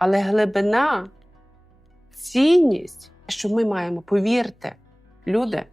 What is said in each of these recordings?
Але глибина, цінність, що ми маємо, повірте, люди,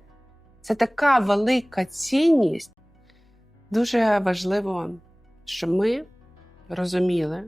це така велика цінність. Дуже важливо, щоб ми розуміли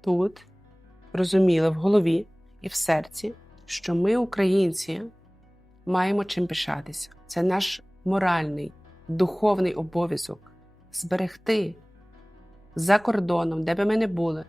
тут, розуміли в голові і в серці, що ми, українці, маємо чим пишатися. Це наш моральний, духовний обов'язок зберегти за кордоном, де би ми не були,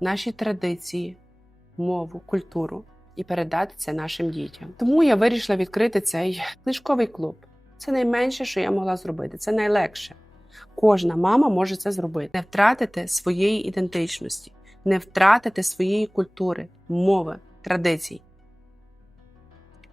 наші традиції, мову, культуру і передати це нашим дітям. Тому я вирішила відкрити цей книжковий клуб. Це найменше, що я могла зробити. Це найлегше. Кожна мама може це зробити. Не втратити своєї ідентичності, не втратити своєї культури, мови, традицій.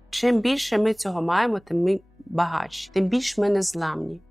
Чим більше ми цього маємо, тим ми багатші, тим більше ми незламні,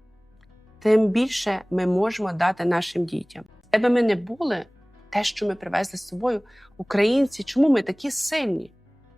тим більше ми можемо дати нашим дітям. Де ми не були, те, що ми привезли з собою, українці, чому ми такі сильні?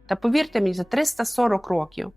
Та повірте мені, за 340 років,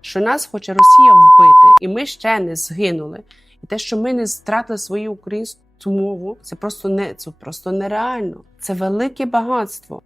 що нас хоче Росія вбити, і ми ще не згинули. І те, що ми не втратили свою українську мову, це просто не це просто нереально. Це велике багатство.